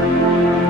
Música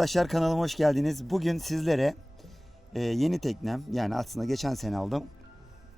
arkadaşlar kanalıma hoş geldiniz. Bugün sizlere e, yeni teknem yani aslında geçen sene aldım.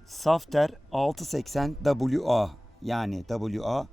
Safter 680 WA yani WA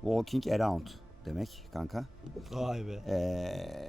Walking Around demek kanka. Vay be. E,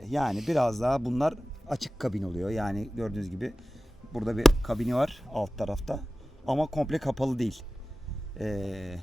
yani biraz daha bunlar açık kabin oluyor. Yani gördüğünüz gibi burada bir kabini var alt tarafta ama komple kapalı değil. E,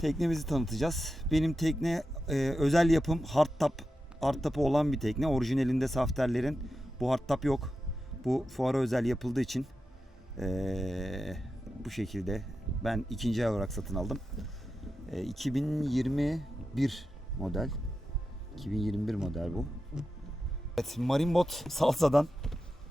teknemizi tanıtacağız. Benim tekne e, özel yapım hardtop hardtop'u olan bir tekne. Orijinalinde Safter'lerin bu hardtop yok. Bu fuara özel yapıldığı için e, bu şekilde ben ikinci el olarak satın aldım. E, 2021 model. 2021 model bu. Evet, Marinbot Salsa'dan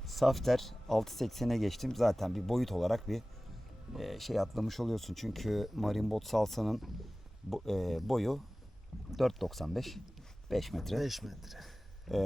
Safter 680'e geçtim. Zaten bir boyut olarak bir e, şey atlamış oluyorsun. Çünkü Marinbot Salsa'nın bo- e, boyu 4.95 5 metre. 5 metre. E,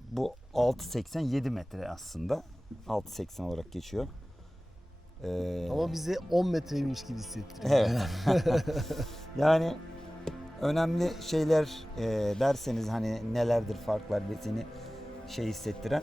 bu 6.80 7 metre aslında. 6.80 olarak geçiyor. E, Ama bize 10 metreymiş gibi hissettiriyor. Evet. yani önemli şeyler e, derseniz hani nelerdir farklar ve seni şey hissettiren.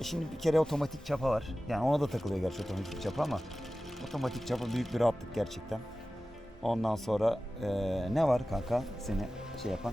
E şimdi bir kere otomatik çapa var. Yani ona da takılıyor gerçi otomatik çapa ama otomatik çapa büyük bir rahatlık gerçekten. Ondan sonra e, ne var kanka seni şey yapan?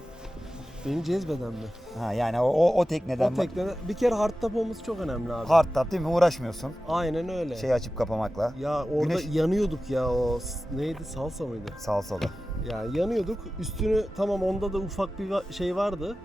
Beni cezbeden mi? Ha yani o o, o tekneden o teknede bir kere hardtop olması çok önemli abi. hard tap değil mi? Uğraşmıyorsun. Aynen öyle. Şey açıp kapamakla. ya orada Güneş- yanıyorduk ya o neydi salsa mıydı? Sağ sola. Yani yanıyorduk. Üstünü tamam onda da ufak bir şey vardı.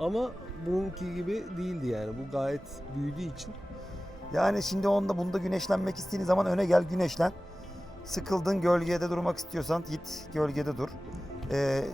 Ama bununki gibi değildi yani. Bu gayet büyüdüğü için. Yani şimdi onda bunda güneşlenmek istediğin zaman öne gel güneşlen. Sıkıldın gölgede durmak istiyorsan git gölgede dur. Ee,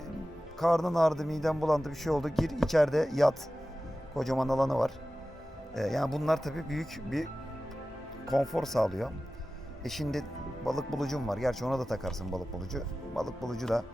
karnın ağrıdı, miden bulandı bir şey oldu. Gir içeride yat. Kocaman alanı var. Ee, yani bunlar tabii büyük bir konfor sağlıyor. E şimdi balık bulucum var. Gerçi ona da takarsın balık bulucu. Balık bulucu da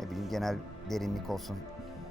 ne bileyim genel derinlik olsun.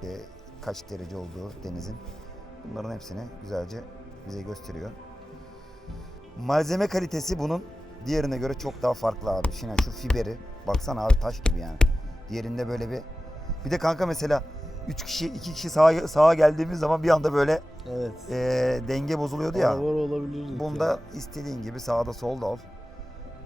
e, kaç derece olduğu denizin. Bunların hepsini güzelce bize gösteriyor. Malzeme kalitesi bunun diğerine göre çok daha farklı abi. Şimdi şu fiberi baksana abi taş gibi yani. Diğerinde böyle bir bir de kanka mesela 3 kişi 2 kişi sağa, sağa geldiğimiz zaman bir anda böyle Evet. e, denge bozuluyordu ya. Var olabilir. Bunda istediğin gibi sağda solda ol.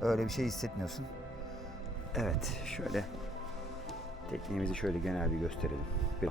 Öyle bir şey hissetmiyorsun. Evet şöyle tekniğimizi şöyle genel bir gösterelim. Bir,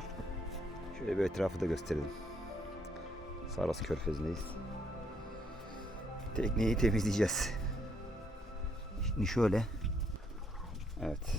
şöyle bir etrafı da gösterelim. Saras Körfezi'ndeyiz. Tekneyi temizleyeceğiz. Şimdi şöyle. Evet.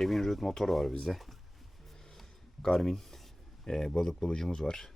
Evin root motoru var bizde. Garmin e, balık bulucumuz var.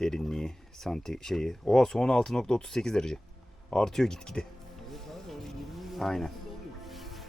Derinliği, santi şeyi. Oha soğan 6.38 derece. Artıyor gitgide. Aynen.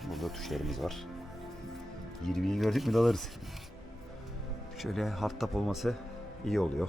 Burada tuşlarımız var. 20'yi gördük mü dalarız. Şöyle hardtop olması iyi oluyor.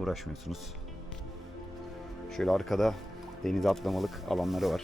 Uğraşmıyorsunuz. Şöyle arkada denize atlamalık alanları var.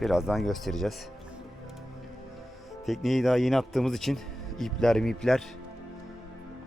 Birazdan göstereceğiz. Tekneyi daha yeni attığımız için ipler mipler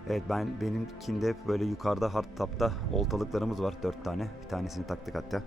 Evet ben benimkinde hep böyle yukarıda hard tapta oltalıklarımız var. Dört tane. Bir tanesini taktık hatta.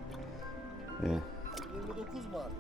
Ee, 29 Mart.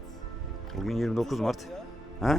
bugün 29 Mart. Ha?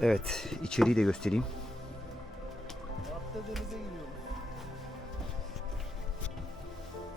Evet. içeriği de göstereyim. Mart'ta denize giriyorum.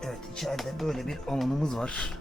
Evet içeride böyle bir alanımız var.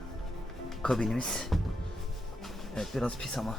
Kabinimiz. Evet biraz pis ama.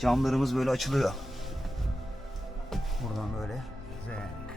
Camlarımız böyle açılıyor. Buradan böyle. Renk.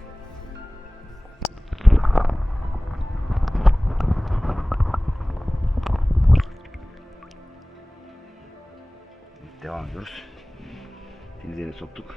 Devam ediyoruz. Denizleri soktuk.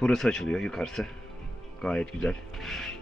Burası açılıyor yukarısı. Gayet güzel.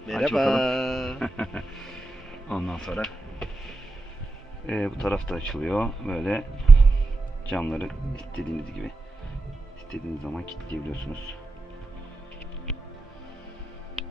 Bakalım. Ondan sonra e, bu tarafta açılıyor. Böyle camları istediğiniz gibi istediğiniz zaman kilitleyebiliyorsunuz.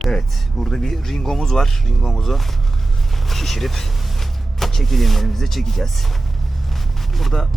Evet, burada bir ringomuz var. Ringomuzu şişirip çekilimlerimizle çekeceğiz. Burada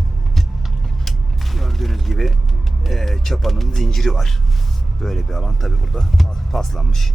gördüğünüz gibi e, çapanın zinciri var. Böyle bir alan tabi burada paslanmış.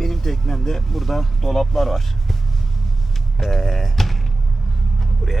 Benim teknemde burada dolaplar var. Buraya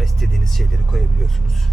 istediğiniz şeyleri koyabiliyorsunuz.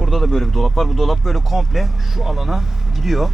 Burada da böyle bir dolap var. Bu dolap böyle komple şu alana gidiyor.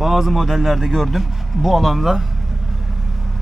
Bazı modellerde gördüm. Bu alanda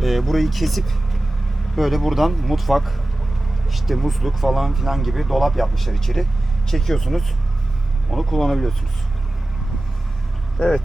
e, burayı kesip böyle buradan mutfak, işte musluk falan filan gibi dolap yapmışlar içeri. Çekiyorsunuz. Onu kullanabiliyorsunuz. Evet.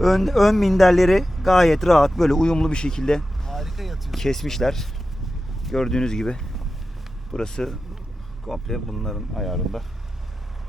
Ön, ön minderleri gayet rahat böyle uyumlu bir şekilde Harika yatıyorsunuz. kesmişler. Gördüğünüz gibi. Burası komple bunların ayarında.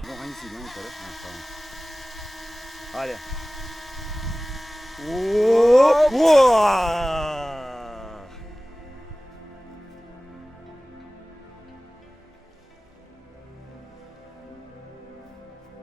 Bu hangisiydi lan yukarı? Ha, tamam. Hadi. Hop! Vaa!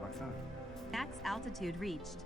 Baksana. Max altitude reached.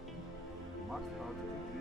Max altitude reach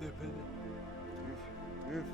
Tepede. Üf, üf.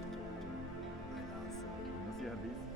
Nasıl yerdeyiz?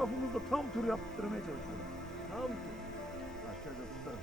Etrafımızda tam tur yaptırmaya. Tamam mı? Ha şöyle tutarım.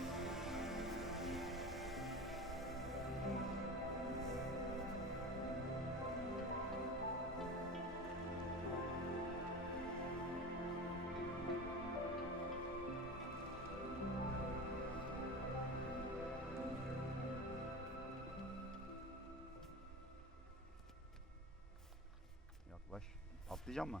Atlayacak mı?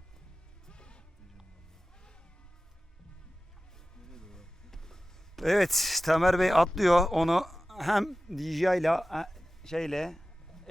Evet, Tamer Bey atlıyor. Onu hem DJI ile e, şeyle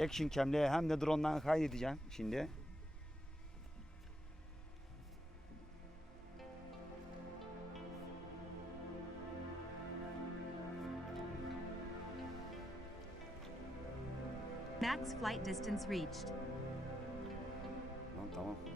Action Cam'le hem de drone'dan kaydedeceğim şimdi. Max flight distance reached. Tamam tamam.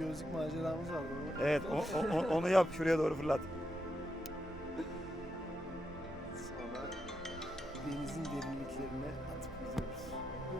Gözlük maceramız var. Onu Evet o, o- o- onu yap şuraya doğru fırlat. Sonra denizin derinliklerine atıp gidiyoruz.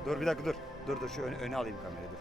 Dur bir dakika dur. Dur dur şu öne, öne alayım kamerayı dur.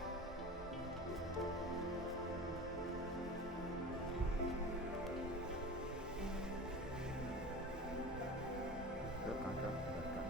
Dur kanka bir dakika.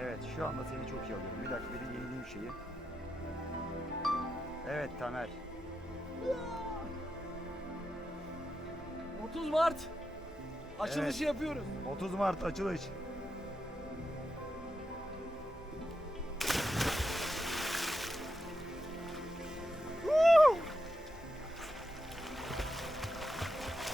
Evet şu anda seni çok iyi alıyorum. Bir dakika bir de yenileyim şeyi. Evet Tamer. 30 Mart. Açılışı yapıyoruz. 30 Mart açılış.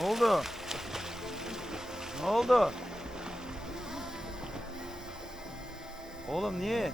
Ne oldu? Ne oldu? Oğlum niye?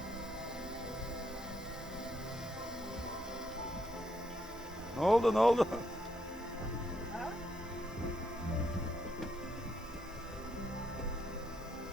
Ne oldu ne oldu?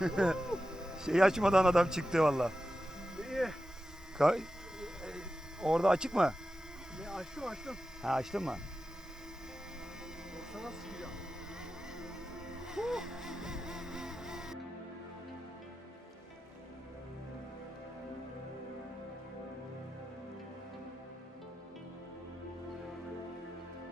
Şeyi açmadan adam çıktı valla. İyi. Ka- e, Orada açık mı? Ne açtım açtım. Ha açtın mı?